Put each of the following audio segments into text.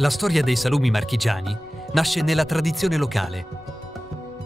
La storia dei salumi marchigiani nasce nella tradizione locale.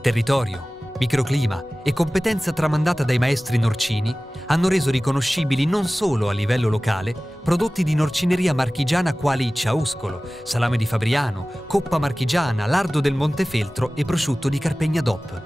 Territorio, microclima e competenza tramandata dai maestri norcini hanno reso riconoscibili non solo a livello locale prodotti di norcineria marchigiana quali ciauscolo, salame di Fabriano, coppa marchigiana, lardo del Montefeltro e prosciutto di Carpegna DOP.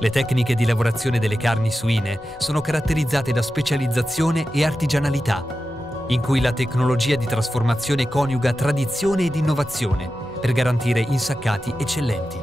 Le tecniche di lavorazione delle carni suine sono caratterizzate da specializzazione e artigianalità in cui la tecnologia di trasformazione coniuga tradizione ed innovazione per garantire insaccati eccellenti.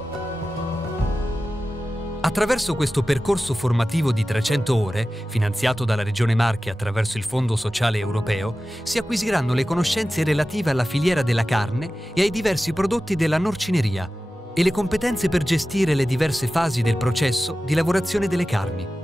Attraverso questo percorso formativo di 300 ore, finanziato dalla Regione Marche attraverso il Fondo Sociale Europeo, si acquisiranno le conoscenze relative alla filiera della carne e ai diversi prodotti della norcineria e le competenze per gestire le diverse fasi del processo di lavorazione delle carni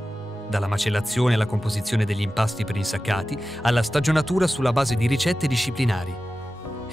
dalla macellazione alla composizione degli impasti per insaccati, alla stagionatura sulla base di ricette disciplinari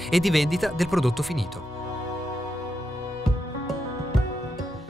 e di vendita del prodotto finito.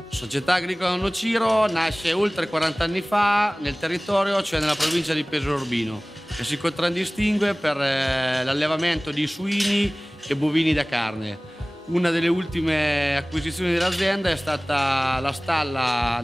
Società Agricola Nociro nasce oltre 40 anni fa nel territorio, cioè nella provincia di Pesaro Urbino, e si contraddistingue per eh, l'allevamento di suini e bovini da carne una delle ultime acquisizioni dell'azienda è stata la stalla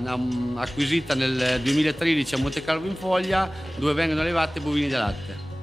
acquisita nel 2013 a Montecalvo in Foglia dove vengono allevate bovini da latte.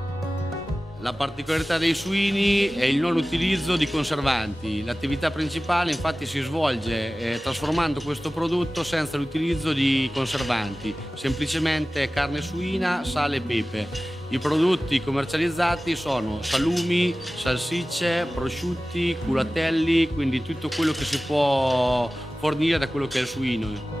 La particolarità dei suini è il non utilizzo di conservanti. L'attività principale infatti si svolge eh, trasformando questo prodotto senza l'utilizzo di conservanti, semplicemente carne suina, sale e pepe i prodotti commercializzati sono salumi, salsicce, prosciutti, culatelli, quindi tutto quello che si può fornire da quello che è il suino.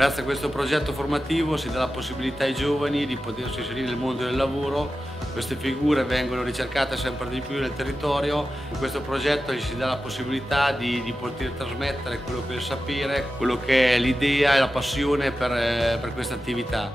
Grazie a questo progetto formativo si dà la possibilità ai giovani di potersi inserire nel mondo del lavoro queste figure vengono ricercate sempre di più nel territorio, in questo progetto gli si dà la possibilità di, di poter trasmettere quello che è il sapere, quello che è l'idea e la passione per, eh, per questa attività.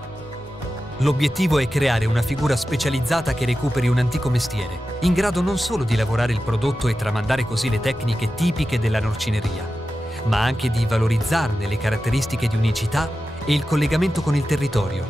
L'obiettivo è creare una figura specializzata che recuperi un antico mestiere, in grado non solo di lavorare il prodotto e tramandare così le tecniche tipiche della norcineria, ma anche di valorizzarne le caratteristiche di unicità e il collegamento con il territorio,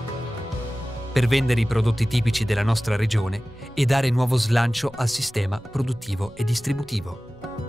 per vendere i prodotti tipici della nostra regione e dare nuovo slancio al sistema produttivo e distributivo.